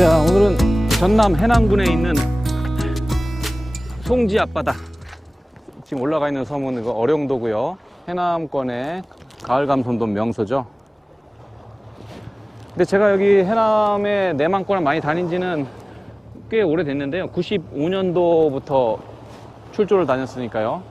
자, 오늘은 전남 해남군에 있는 송지 앞바다. 지금 올라가 있는 섬은 그 어령도고요. 해남권의 가을 감선돔 명소죠. 근데 제가 여기 해남의 내만권을 많이 다닌 지는 꽤 오래됐는데요. 95년도부터 출조를 다녔으니까요.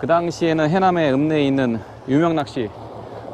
그 당시에는 해남의 읍내에 있는 유명 낚시,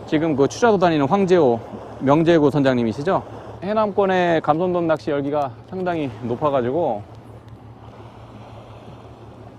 지금 그 추자도 다니는 황재호 명재고 선장님이시죠? 해남권의 감손돔 낚시 열기가 상당히 높아가지고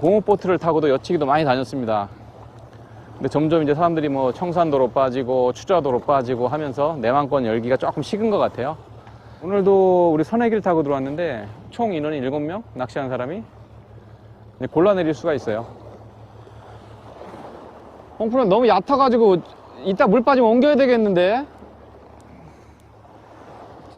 공업보트를 타고도 여치기도 많이 다녔습니다. 근데 점점 이제 사람들이 뭐 청산도로 빠지고 추자도로 빠지고 하면서 내만권 열기가 조금 식은 것 같아요. 오늘도 우리 선해길 타고 들어왔는데 총 인원이 7명 낚시하는 사람이 골라내릴 수가 있어요. 홍프는 너무 얕아가지고 이따 물 빠지면 옮겨야 되겠는데?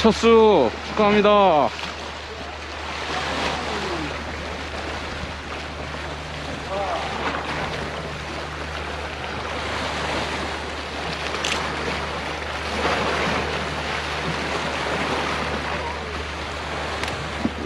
첫수 축하합니다.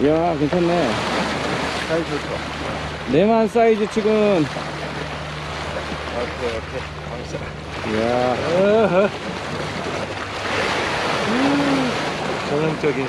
이야 괜찮네. 사이즈 좋다. 내만 사이즈 지금 오케이, 오케이. 감사. 이야 전형적인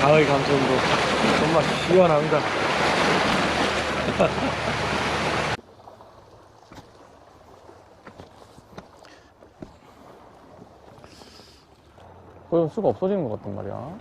가을 감성도 정말 시원합니다. 그 수가 없어지는 것 같단 말이야.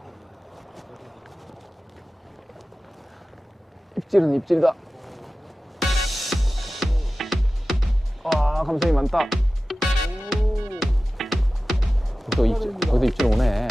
입질은 입질이다. 아, 감성이 많다. 또 입질, 거기도 입질 오네.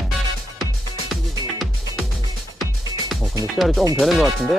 근데 씨알이 조금 되는 것 같은데?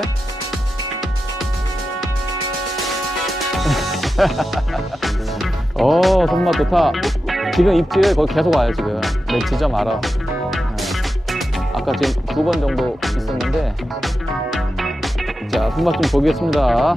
어, 손맛 좋다. 지금 입질 거기 계속 와요, 지금. 내 지점 알아. 네. 아까 지금 두 번 정도 있었는데. 자, 손맛 좀 보겠습니다.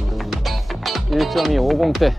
음, 1.250대.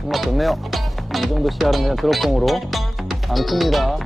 손맛 좋네요. 이 정도 씨알은 그냥 드롭봉으로 안 큽니다.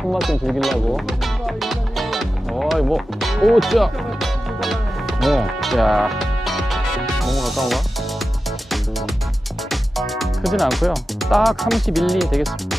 손맛 좀 즐기려고. 어이, 뭐, 오, 짜! 네, 자. 너무 가까운가? 크진 않고요. 딱 31리 되겠습니다.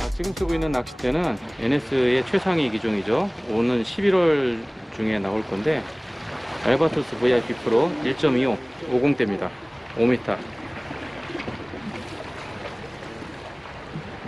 아, 지금 쓰고 있는 낚싯대는 NS의 최상위 기종이죠. 오는 11월 중에 나올 건데 알바토스 VIP 프로 1.25 50대입니다. 5m.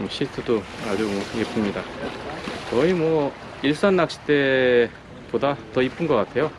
시트도 아주 뭐 예쁩니다. 거의 뭐 일산 낚싯대보다 더 이쁜 것 같아요.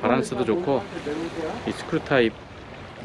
바란스도 좋고 이 스크류 타입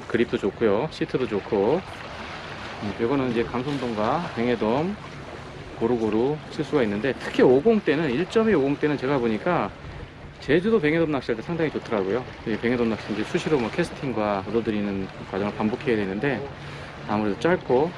그립도 좋고요 시트도 좋고 음, 이거는 이제 감성돔과 뱅해돔 고루고루 쓸 수가 있는데 특히 50대는 1.2 50대는 제가 보니까 제주도 뱅해돔 낚시할 때 상당히 좋더라고요 이 뱅해돔 낚시 이제 수시로 뭐 캐스팅과 얻어들이는 과정을 반복해야 되는데 아무래도 짧고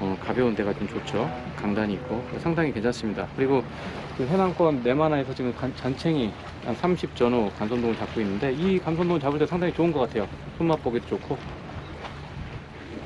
어, 가벼운 데가 좀 좋죠 강단이 있고 상당히 괜찮습니다 그리고 그 해남권 내만화에서 지금 간- 잔챙이 한 30 전후 간선동을 잡고 있는데 이 간선동을 잡을 때 상당히 좋은 것 같아요. 손맛 보기도 좋고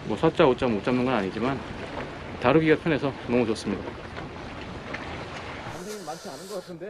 뭐 4자 5자 못 잡는 건 아니지만 다루기가 편해서 너무 좋습니다.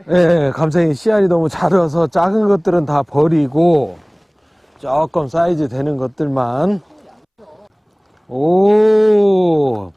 예, 감성이 씨알이 너무 작아서 작은 것들은 다 버리고 조금 사이즈 되는 것들만 오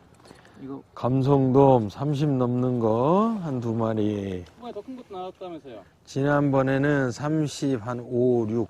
이거 감성돔 30 넘는 거 한 두 마리 정말 더큰 것도 나왔다면서요? 지난번에는 30 한 5, 6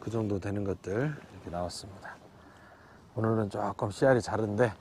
그 정도 되는 것들 이렇게 나왔습니다 오늘은 조금 씨알이 작은데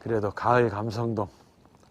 그래도 가을 감성돔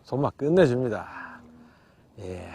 손맛 끝내줍니다 예.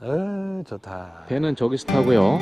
어, 좋다. 배는 저기서 타고요.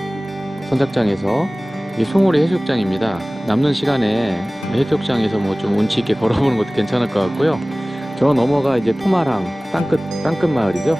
선착장에서 이 송오리 해수욕장입니다. 남는 시간에 해수욕장에서 뭐 좀 운치 있게 걸어보는 것도 괜찮을 것 같고요. 저 넘어가 이제 토마랑 땅끝 땅끝 마을이죠.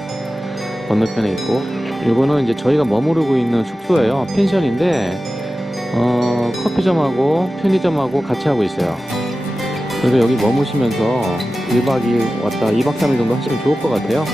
건너편에 있고 이거는 이제 저희가 머무르고 있는 숙소예요. 펜션인데 어, 커피점하고 편의점하고 같이 하고 있어요. 그래서 여기 머무시면서 1박 2일 왔다 2박 3일 정도 하시면 좋을 것 같아요.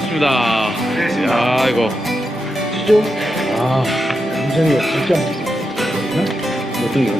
좋습니다. 아 이거 아, 감성이 진짜 어떤 거?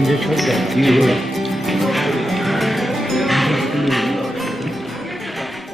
이제 처음이다. 이게?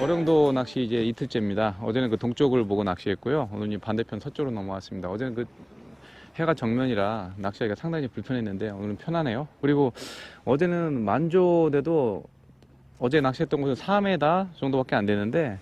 어령도 낚시 이제 이틀째입니다. 어제는 그 동쪽을 보고 낚시했고요. 오늘은 반대편 서쪽으로 넘어왔습니다. 어제는 그 해가 정면이라 낚시하기가 상당히 불편했는데 오늘은 편하네요. 그리고 어제는 만조대도 어제 낚시했던 곳은 4m 정도밖에 안 되는데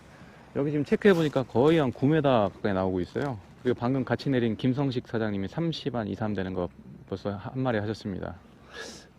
여기 지금 체크해 보니까 거의 한 9m 가까이 나오고 있어요. 그리고 방금 같이 내린 김성식 사장님이 30 한 2, 3 되는 거 벌써 한 마리 하셨습니다.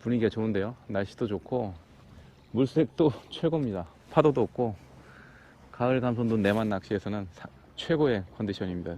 분위기가 좋은데요. 날씨도 좋고 물색도 최고입니다. 파도도 없고 가을 감성도 내만 낚시에서는 사- 최고의 컨디션입니다.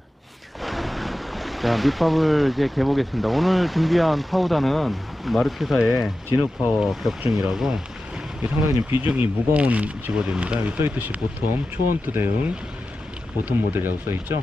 자, 밑밥을 이제 개보겠습니다. 오늘 준비한 파우더는 마르케사의 진흙파워 벽중이라고 상당히 좀 비중이 무거운 집어대입니다. 여기 써있듯이 보톰, 초원투 대응, 보톰 모델이라고 써있죠.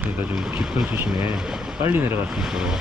그러니까 좀 깊은 수심에 빨리 내려갈 수 있어요.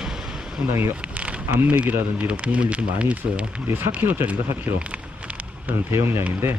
상당히 암맥이라든지 이런 곡물이 좀 많이 있어요. 이게 4kg짜리입니다, 4kg. 저는 대용량인데,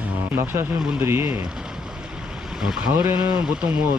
어, 낚시하시는 분들이 어, 가을에는 보통 뭐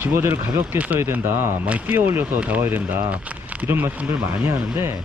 집어대를 가볍게 써야 된다, 많이 뛰어 올려서 잡아야 된다 이런 말씀들 많이 하는데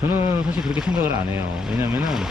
저는 사실 그렇게 생각을 안 해요. 왜냐면은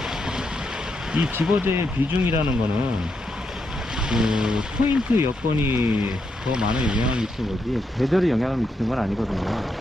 이 집어대의 비중이라는 거는 그 포인트 여건이 더 많은 영향을 미치는 거지 계절에 영향을 미치는 건 아니거든요.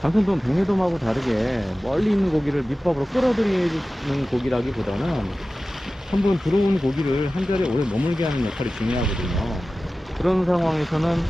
방송돔 백내돔하고 다르게 멀리 있는 고기를 밑밥으로 끌어들이는 고기라기보다는 한 번 들어온 고기를 한 자리에 오래 머물게 하는 역할이 중요하거든요. 그런 상황에서는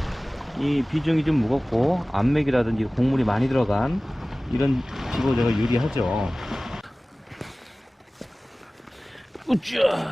이 비중이 좀 무겁고 암맥이라든지 곡물이 많이 들어간 이런 집어제가 유리하죠. 우짜!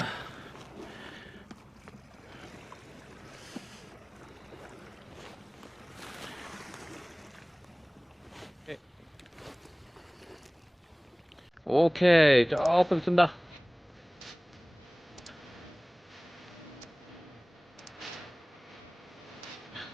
오케이, 조금 쓴다.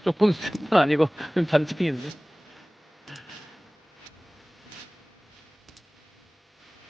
조금 쓴건 아니고 좀 반스핀인데.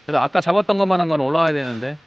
그래도 아까 잡았던 것만한 건 올라와야 되는데.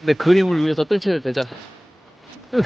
근데 그림을 위해서 뜰채를 대자. 으.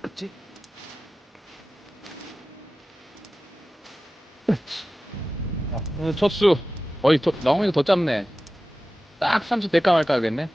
그치? 아, 첫수. 어이, 더, 나오니까 더 짧네. 딱30 대까 말까 하겠네.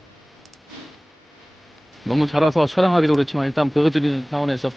너무 자라서 촬영하기도 그렇지만 일단 보여드리는 차원에서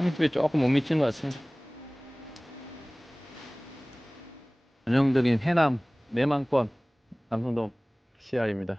30에 조금 못 미치는 것 같습니다. 전형적인 해남 내만권 남성돔 CR입니다.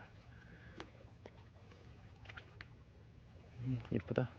음, 이쁘다.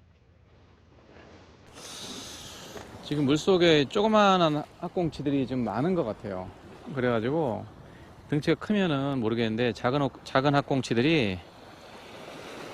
지금 물속에 조그마한 학꽁치들이 좀 많은 것 같아요. 그래가지고 등치가 크면은 모르겠는데 작은 학- 작은 학꽁치들이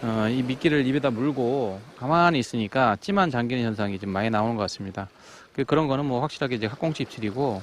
어, 이 미끼를 입에다 물고 가만히 있으니까 찌만 잠기는 현상이 좀 많이 나오는 것 같습니다. 그- 그런 거는 뭐 확실하게 이제 학꽁치 입질이고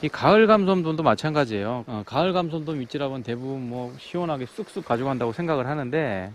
이 가을 감솜돔도 마찬가지예요. 어, 가을 감솜돔 입질하면 대부분 뭐 시원하게 쑥쑥 가져간다고 생각을 하는데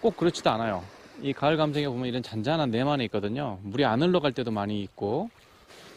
꼭 그렇지도 않아요. 이 가을 감성에 보면 이런 잔잔한 내만이 있거든요. 물이 안 흘러갈 때도 많이 있고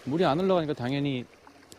물이 안 흘러가니까 당연히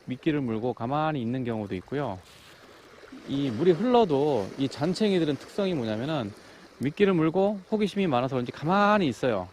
미끼를 물고 가만히 있는 경우도 있고요. 이 물이 흘러도 이 잔챙이들은 특성이 뭐냐면은 미끼를 물고 호기심이 많아서 그런지 가만히 있어요.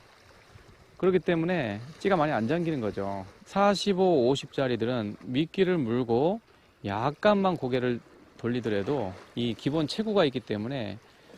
그렇기 때문에 찌가 많이 안 잠기는 거죠. 45, 50짜리들은 미끼를 물고 약간만 고개를 돌리더라도 이 기본 체구가 있기 때문에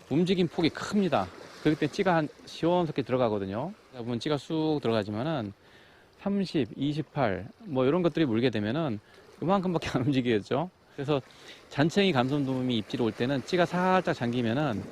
움직임 폭이 큽니다. 그렇기 때문에 찌가 한 시원스럽게 들어가거든요. 보면 찌가 쑥 들어가지만은 30, 28, 뭐 이런 것들이 물게 되면은 이만큼밖에 안 움직이겠죠. 그래서 잔챙이 감성돔이 입질 올 때는 찌가 살짝 잠기면은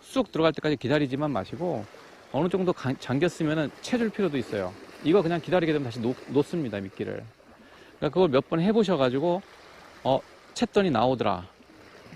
쑥 들어갈 때까지 기다리지만 마시고 어느 정도 가- 잠겼으면은 채줄 필요도 있어요. 이거 그냥 기다리게 되면 다시 놓, 놓습니다 미끼를. 그러니까 그걸 몇 번 해보셔가지고 어 챘더니 나오더라.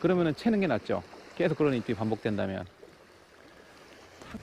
그러면은 채는 게 낫죠. 계속 그런 입질이 반복된다면.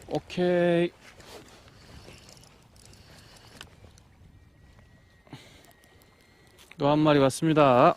오케이. 또 한 마리 왔습니다. 와.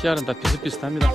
씨알은 다 비슷비슷합니다.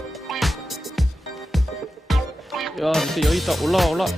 야, 밑에 여기 있다. 올라와, 올라와.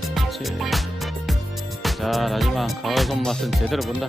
자, 마지막 가을 손맛은 제대로 본다.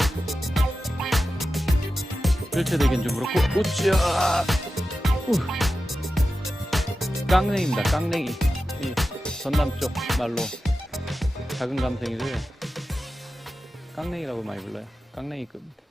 일체되긴 좀 그렇고. 우찌야. 우. 깡냉입니다, 깡냉이. 전남 쪽 말로 작은 감생이를 깡냉이라고 많이 불러요. 깡냉이급입니다.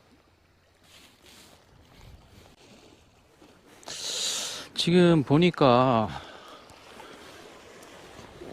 지금 보니까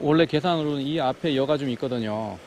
원래 계산으로는 이 앞에 여가 좀 있거든요.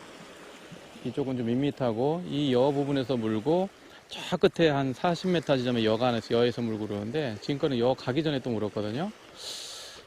이쪽은 좀 밋밋하고 이 여 부분에서 물고 저 끝에 한 40m 지점에 여가 안에서 여에서 물고 그러는데 지금까지 여 가기 전에 또 물었거든요.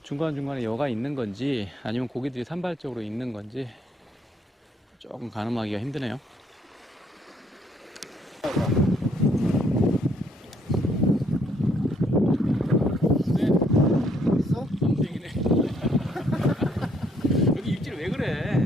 중간중간에 여가 있는 건지 아니면 고기들이 산발적으로 있는 건지 조금 가늠하기가 힘드네요. 있어? 엉덩이네. 여기 입질 왜 그래?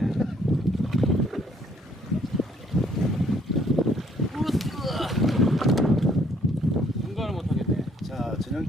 공간을 못 하겠네.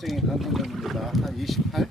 자, 전형적인 강성점입니다. 한 28?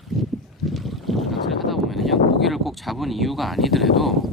낚시를 하다 보면요 고기를 꼭 잡은 이유가 아니더라도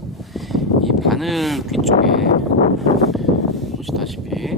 이 바늘 귀 쪽에 보시다시피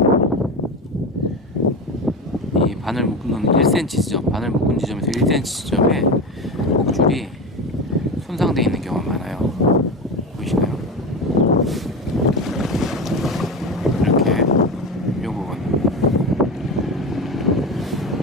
이 바늘 묶는 1cm 지점 바늘 묶은 지점에서 1cm 지점에 목줄이 손상되어 있는 경우가 많아요? 이렇게 요 부분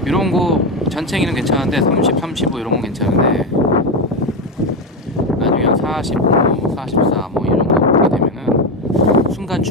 이런 거 잔챙이는 괜찮은데 30, 35 이런 건 괜찮은데 나중에 한 45, 44, 뭐 이런 거 되면은 순간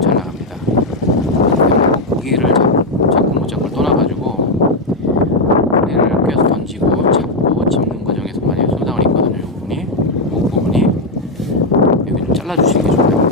잘 나갑니다. 그래서 고기를 잡, 잡고 못 잡고 떠나가지고 얘를 계속 던지고 잡고 짚는 과정에서 만약에 손상을 입거든요. 이 부분이, 목 부분이 여기 좀 잘라주시는 게 좋아요.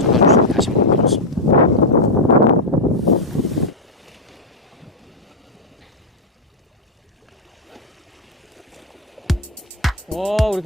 잘라주시고 다시 먹는 게 좋습니다.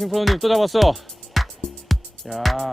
와 우리 핑프로님 또 잡았어. 야.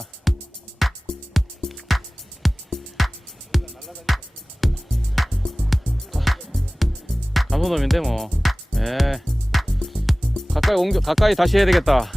감소돔인데 뭐. 예. 가까이 옮겨 가까이 다시 해야 되겠다.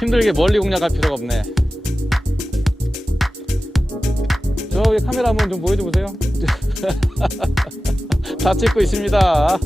힘들게 멀리 공략할 필요가 없네. 저 위에 카메라 한번 좀 보여줘 보세요. 다 찍고 있습니다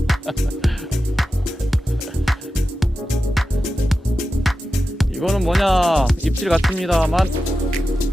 이거는 뭐냐 입질 같습니다만.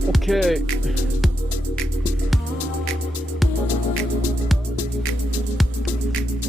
오케이.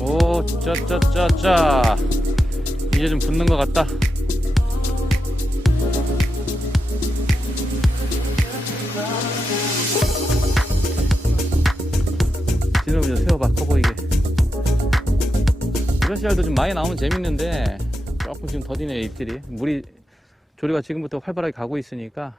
오 짜짜짜짜. 이제 좀 붙는 것 같다. 진호 좀 세워봐 커 보이게. 이런 씨알도 좀 많이 나오면 재밌는데 조금 지금 더디네 입질이. 물이 조리가 지금부터 활발하게 가고 있으니까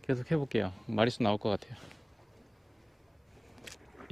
계속 해볼게요. 마리수 나올 것 같아요.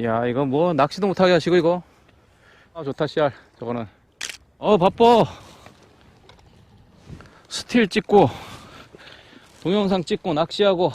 야, 이거 뭐 낚시도 못하게 하시고 이거. 아, 좋다, 씨알. 저거는. 어, 바빠. 스틸 찍고, 동영상 찍고, 낚시하고.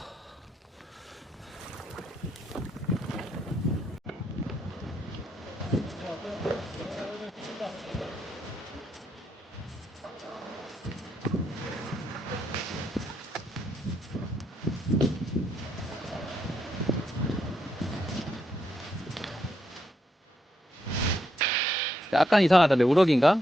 약간 이상하던데, 우럭인가?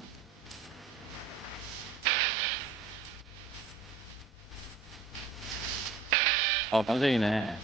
어, 방생이네.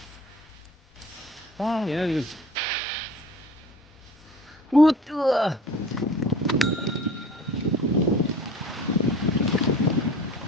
아, 얘네 지금. 우, 뜨아!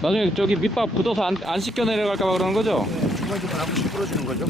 나중에 저기 밑밥 굳어서 안, 안 씻겨 내려갈까봐 그러는 거죠? 네, 중간중간 한 번씩 뿌려주는 거죠.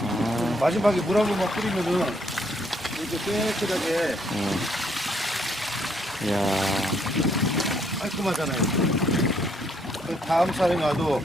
아, 마지막에 물 한 번만 뿌리면은 이렇게 깨끗하게 어. 이야. 깔끔하잖아요. 그 다음 살에 가도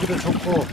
기분도 좋고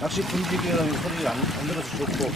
낚시 분위기라는 소리 안, 안 들어서 좋고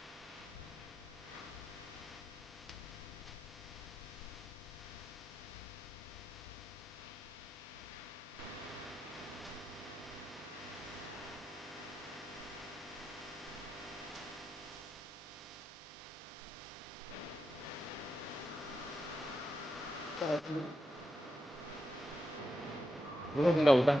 울어본다 울다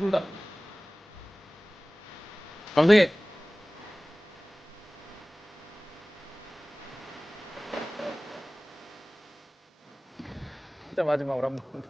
울다? 감성이! 진짜 마지막으로 한번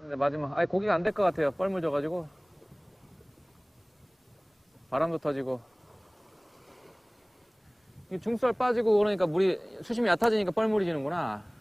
근데 마지막. 아니 고기가 안 될 것 같아요. 뻘물 져가지고. 바람도 터지고. 이 중썰 빠지고 그러니까 물이 수심이 얕아지니까 뻘물이 지는구나.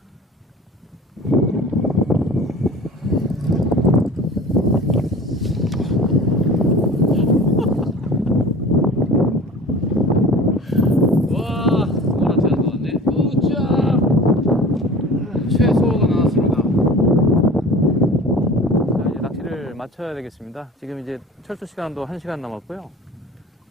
마쳐야 되겠습니다. 지금 이제 철수 시간도 1시간 남았고요.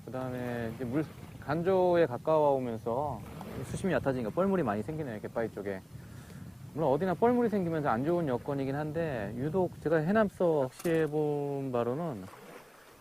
그 다음에 물, 간조에 가까워 오면서 수심이 얕아지니까 뻘물이 많이 생기네요, 갯바위 쪽에. 물론 어디나 뻘물이 생기면서 안 좋은 여건이긴 한데, 유독 제가 해남서 낚시해본 바로는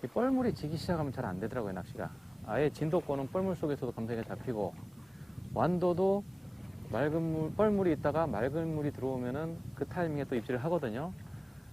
이 뻘물이 지기 시작하면 잘 안 되더라고요, 낚시가. 아예 진도권은 뻘물 속에서도 감성이 잡히고, 완도도 맑은 물, 뻘물이 있다가 맑은 물이 들어오면은 그 타이밍에 또 입질을 하거든요.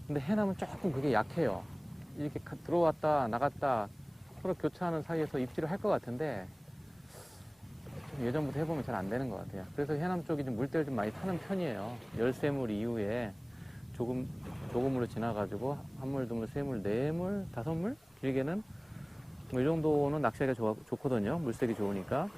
근데 해남은 조금 그게 약해요. 이렇게 가- 들어왔다 나갔다 서로 교차하는 사이에서 입질을 할 것 같은데 좀 예전부터 해보면 잘 안 되는 것 같아요. 그래서 해남 쪽이 좀 물때를 좀 많이 타는 편이에요. 열세물 이후에 조금 조금으로 지나가지고 한물, 두물, 세물, 네물, 다섯물 길게는 뭐 이 정도는 낚시하기가 좋아, 좋거든요. 물색이 좋으니까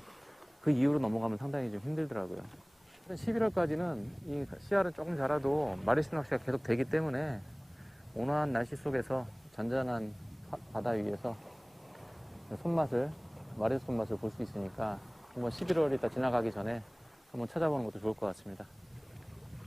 그 이후로 넘어가면 상당히 좀 힘들더라고요. 11월까지는 이 씨알은 조금 자라도 마리수 낚시가 계속 되기 때문에 온화한 날씨 속에서 잔잔한 바- 바다 위에서 손맛을 마리수 손맛을 볼 수 있으니까 한번 11월이 다 지나가기 전에 한번 찾아보는 것도 좋을 것 같습니다.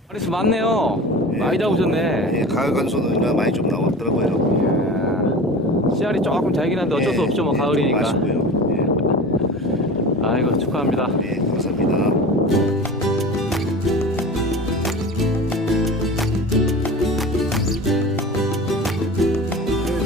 마리수 많네요. 많이 잡으셨네. 예, 가을 간소는 많이 좀 나왔더라고요. 씨알이 조금 잘긴 한데 어쩔 수 예, 없죠. 뭐 예, 가을이니까. 좀 아쉽고요. 아이고 축하합니다. 예, 예, 감사합니다.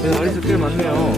네, 마리수 꽤 많네요.